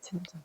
진짜.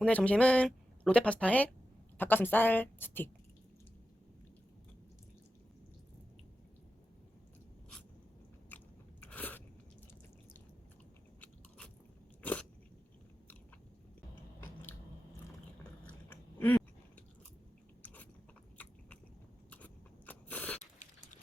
오늘 점심은 로제 파스타에 닭가슴살 스틱.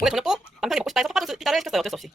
오늘 저녁도 남편이 먹고 싶다 해서 파파주스 피자를 시켰어요. 어쩔 수 없이.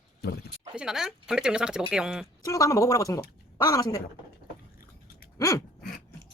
대신 나는 단백질 음료랑 같이 먹을게요. 친구가 한번 먹어보라고 준 거. 바나나 맛인데. 음.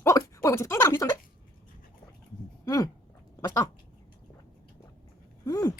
어, 어 이거 진짜 뚱바랑 비슷한데? 음. 맛있다. 음.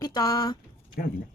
피자. 그냥 있네.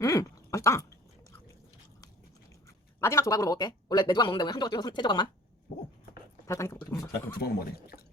음. 맛있다. 마지막 조각으로 먹을게. 원래 네 조각 먹는데 오늘 한 조각 찍어서 세 조각만. 먹어. 어떻게 먹는 거야? 자, 그럼 두 번만 먹어야 돼.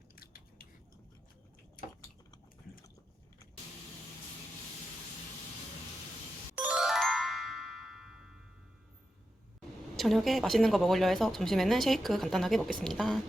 저녁에 맛있는 거 먹으려 해서 점심에는 쉐이크 간단하게 먹겠습니다.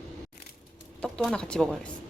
떡도 하나 같이 먹어야겠어.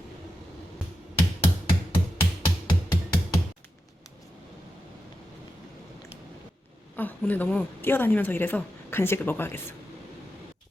아, 오늘 너무 뛰어다니면서 일해서 간식을 먹어야겠어.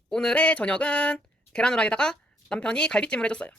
오늘의 저녁은 계란 후라이다가 남편이 갈비찜을 해줬어요.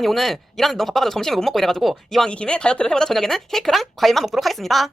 아니 오늘 일하는 너무 바빠가지고 점심을 못 먹고 이래가지고 이왕 이 김에 다이어트를 해보자 저녁에는 케이크랑 과일만 먹도록 하겠습니다.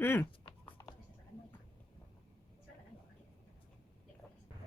음.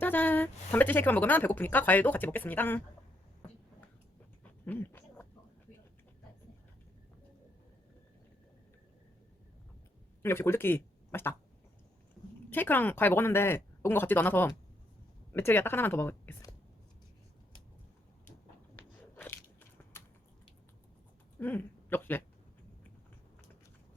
짜잔. 단백질 쉐이크만 먹으면 배고프니까 과일도 같이 먹겠습니다. 음. 음, 역시 골드키 맛있다. 쉐이크랑 과일 먹었는데 먹은 거 같지도 않아서 메추리아 딱 하나만 더 먹겠어. 음, 역시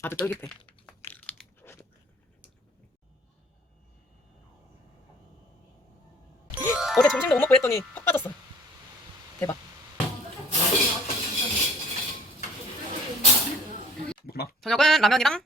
아주 쫄깃해. 어제 점심도 못 먹고 했더니 확 빠졌어. 대박. 먹지 마. 저녁은 라면이랑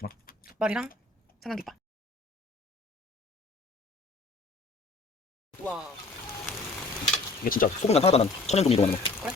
막. 족발이랑 삼각김밥. 와. 이게 진짜 소금간 하나도 안 천연 종이로 만든 거.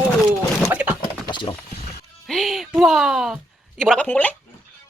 오, 맛있겠다. 맛있지랑. 우와. 이게 뭐라고요? 봉골레?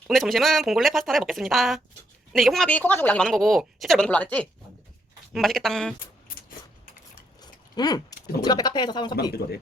오늘 점심은 봉골레 파스타를 먹겠습니다. 근데 이게 홍합이 커가지고 양이 많은 거고 실제로 너는 별로 안 했지? 음, 맛있겠다. 음, 집 앞에 카페에서 사온 커피. 돼.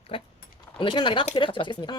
오늘 쉬는 날이라 커피를 같이 마시겠습니다.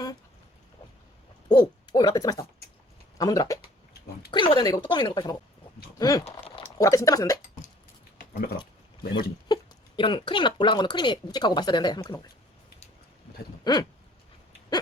오, 오, 이 라떼 진짜 맛있다. 아몬드 라떼? 음. 크림 먹어야 되는데 이거 뚜껑 있는 것까지 다 먹어. 음, 오, 라떼 진짜 맛있는데? 완벽하다. 내 에너지. 이런 크림 맛 올라간 거는 크림이 묵직하고 맛있어야 되는데 한번 크림 먹을게. 타이탄. 응. 응.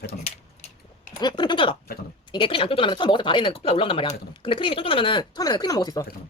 타이탄. 음, 크림 쫀쫀하다. 타이탄. 이게 크림이 안 쫀쫀하면 처음 먹었을 때 아래 있는 커피가 올라온단 말이야. 타이탄. 근데 크림이 쫀쫀하면은 처음에는 크림만 먹을 수 있어. 타이탄.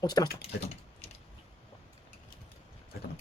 오, 진짜 맛있다. 타이탄. 타이탄.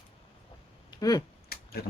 음. 타이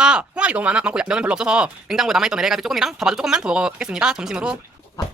탄. 파스타가 홍합이 너무 많아, 많고 면은 별로 없어서 냉장고에 남아있던 LA갈비 조금이랑 밥 아주 조금만 더 먹겠습니다. 점심으로 밥.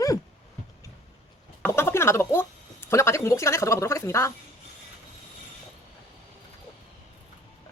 음. 아, 먹방 커피는 마저 먹고 저녁까지 공복 시간에 가져가 보도록 하겠습니다.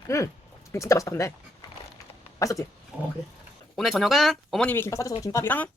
음, 진짜 맛있다 근데 맛있었지? 어. 그래. 오늘 저녁은 어머님이 김밥 싸주셔서 김밥이랑.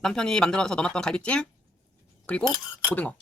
남편이 만들어서 넣어놨던 갈비찜 그리고 고등어.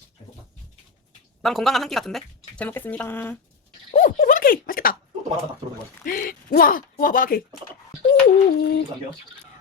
난 건강한 한 끼 같은데 잘 먹겠습니다. 오, 오 케이크 맛있겠다. 또 말하다. 들어가. 우와, 우와 돼요.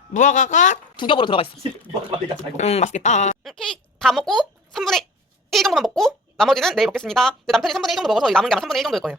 무화과가 두 겹으로 들어가 있어. 뭐 말이야. 아이고. 음, 맛있겠다. 음, 케이크 다 먹고 3분의 1 정도만 먹고 나머지는 내일 먹겠습니다. 남편이 3분의 1 정도 먹어서 남은 게 아마 3분의 1 정도일 거예요.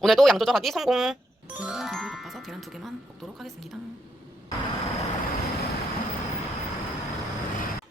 오늘도 양 조절하기 성공. 오늘은 공부에 바빠서 계란 두 개만 먹도록 하겠습니다.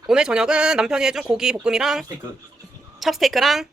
오늘 저녁은 남편이 해준 고기 볶음이랑 스테이크. 찹스테이크랑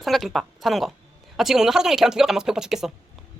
삼각김밥 사는 거. 아 지금 오늘 하루 종일 계란 두 개밖에 안 먹어서 배고파 죽겠어.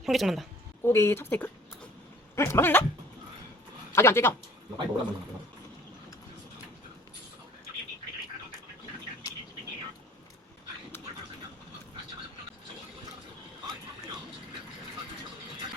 현기증 난다. 고기 찹스테이크? 응 맛있는데? 아직 안 거야.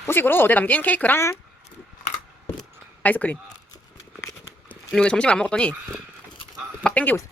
후식으로 어제 남긴 케이크랑 아이스크림. 근데 오늘 점심을 안 먹었더니 막 땡기고 있어.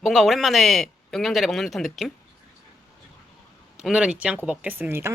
뭔가 오랜만에 영양제를 먹는 듯한 느낌? 오늘은 잊지 않고 먹겠습니다.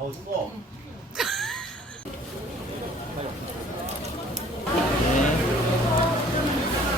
어 죽어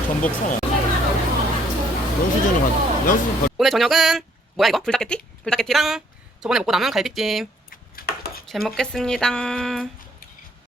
전복 송 영수증을 받 영수증 받 오늘 저녁은 뭐야 이거? 불닭게티? 불닭게티랑 저번에 먹고 남은 갈비찜 잘 먹겠습니다.